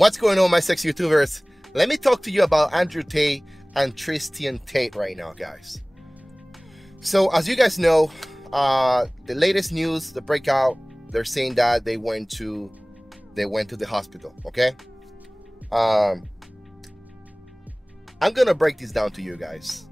What's going on, my sex YouTubers? Let me talk to you about Andrew Tate and Tristan Tate right now, guys. So, as you guys know, uh, the latest news, the breakout, they're saying that they went to they went to the hospital. Okay. Um, I'm gonna break this down to you guys,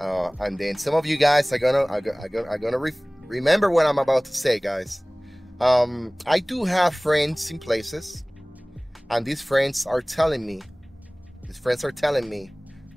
uh, and then some of you guys are gonna are, gonna are gonna re- remember what I'm about to say, guys. Um, I do have friends in places, and these friends are telling me, these friends are telling me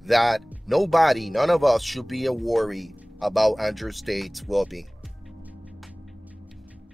that nobody, none of us should be a worry about Andrew Tate's well-being.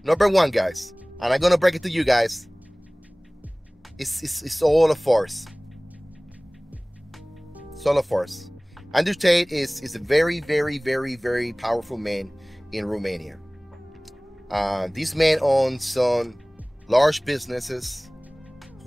Number one, guys, and I'm gonna break it to you guys. It's, it's, it's all a farce. It's all a farce. Andrew Tate is, is a very, very, very, very powerful man in Romania. Uh, this man owns some large businesses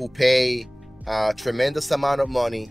who pay a tremendous amount of money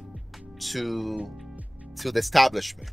to to the establishment.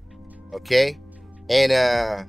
Okay, and uh,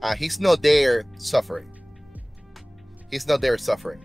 uh, he's not there suffering. He's not there suffering.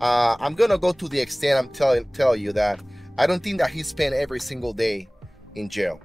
Uh, I'm gonna go to the extent I'm telling tell you that I don't think that he spent every single day in jail.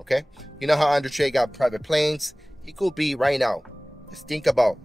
Okay, you know how Andrew Tate got private planes. He could be right now. Just think about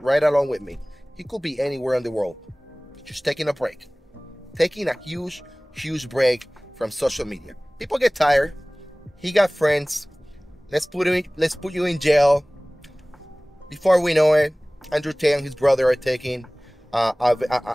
right along with me. He could be anywhere in the world, just taking a break, taking a huge, huge break from social media. People get tired. He got friends. Let's put him. Let's put you in jail. Before we know it, Andrew Tate and his brother are taking, uh,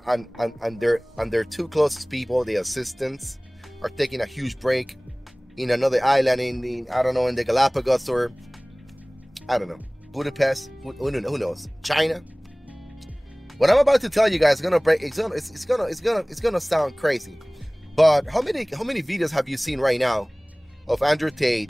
and, and, and their and their two closest people, the assistants, are taking a huge break in another island in the I don't know in the Galapagos or I don't know Budapest. Who, who knows? China. What I'm about to tell you guys is gonna break. It's gonna. It's, it's gonna. It's gonna. It's gonna sound crazy. But how many how many videos have you seen right now of Andrew Tate,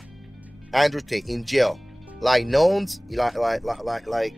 Andrew Tate in jail, like knowns, like like like like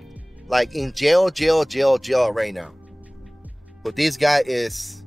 like in jail, jail, jail, jail right now. But this guy is,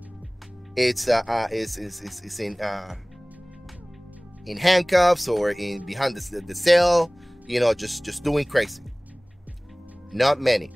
it's uh, uh is is is, is in uh in handcuffs or in behind the, the cell, you know, just just doing crazy. Not many.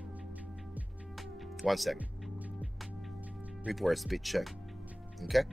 One second. Report speed check. Okay.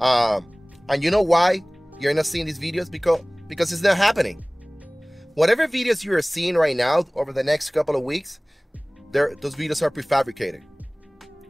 Um, and you know why you're not seeing these videos? Because because it's not happening. Whatever videos you are seeing right now over the next couple of weeks, there those videos are prefabricated.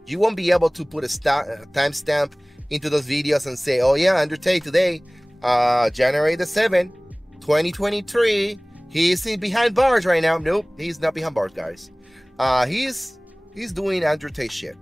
You won't be able to put a, a timestamp into those videos and say, "Oh yeah, Andrew Tate today, uh, January the seventh, 2023, he's behind bars right now." Nope, he's not behind bars, guys. Uh, he's he's doing Andrew Tate shit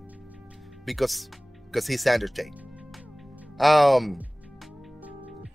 because because he's Andrew Tate. Um,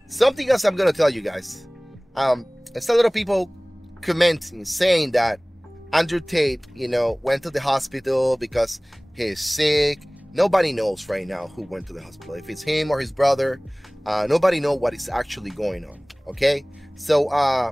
something else I'm gonna tell you guys. Um, it's a lot of people commenting saying that Andrew Tate, you know, went to the hospital because he's sick. Nobody knows right now who went to the hospital. If it's him or his brother, uh, nobody know what is actually going on. Okay, so uh,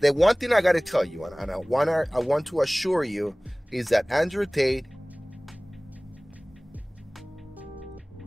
the one thing I gotta tell you, and, I want I want to assure you, is that Andrew Tate,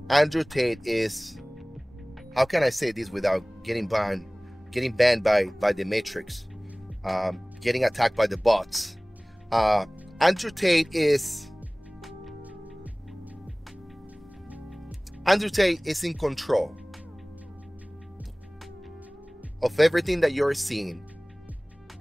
Andrew Tate is how can I say this without getting banned, getting banned by by the Matrix, um, getting attacked by the bots. Uh, Andrew Tate is Andrew Tate is in control of everything that you're seeing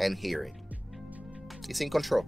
and hearing. He's in control.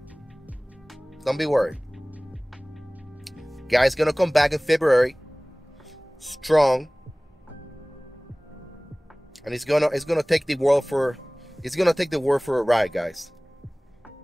Don't be worried. Guy's gonna come back in February, strong, and it's gonna it's gonna take the world for it's gonna take the world for a ride, guys.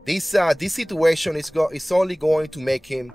This uh this situation is go is only going to make him,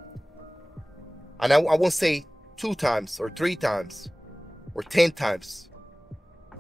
and I, I won't say two times or three times or ten times,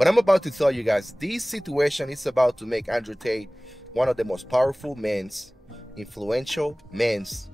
but I'm about to tell you guys this situation is about to make Andrew Tate one of the most powerful men's, influential men's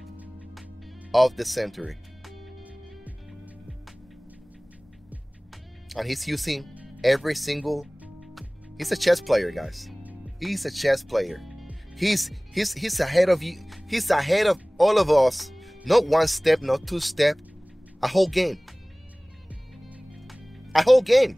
of the century. And he's using every single he's a chess player guys. He's a chess player. He's he's he's ahead of you he's ahead of all of us. Not one step not two step a whole game. A whole game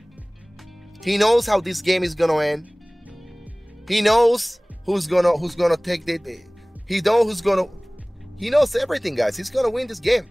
he knows how this game is gonna end he knows who's gonna who's gonna take the he knows who's gonna he knows everything guys he's gonna win this game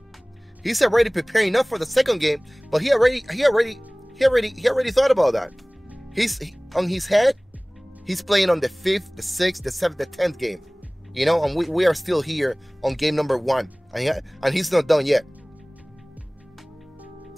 he's already preparing not for the second game, but he already he already he already he already thought about that. He's he, on his head. He's playing on the fifth, the sixth, the seventh, the tenth game. You know, and we, we are still here on game number one, and, he, and he's not done yet.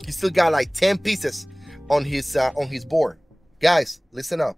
He still got like ten pieces on his uh, on his board. Guys, listen up,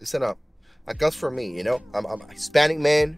listen up. That comes from me. You know, I'm, I'm a Hispanic man,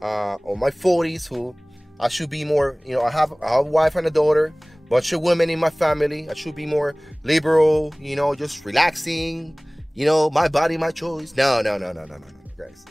uh, on my 40s who I should be more. You know, I have, I have a wife and a daughter bunch of women in my family. I should be more liberal, you know, just relaxing, you know, my body, my choice. No, no, no, no, no, no, no, guys.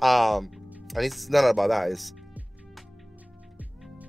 Um, and it's not about that. It's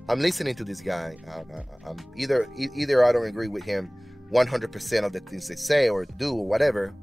I'm listening to this guy. Uh I'm either either I don't agree with him 100% of the things they say or do or whatever.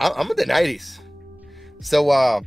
I'm in the 90s, so uh,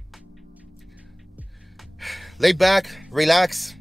lay back, relax.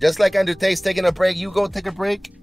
Just like Andrew Tate's taking a break, you go take a break.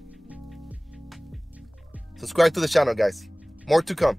Subscribe to the channel, guys. More to come.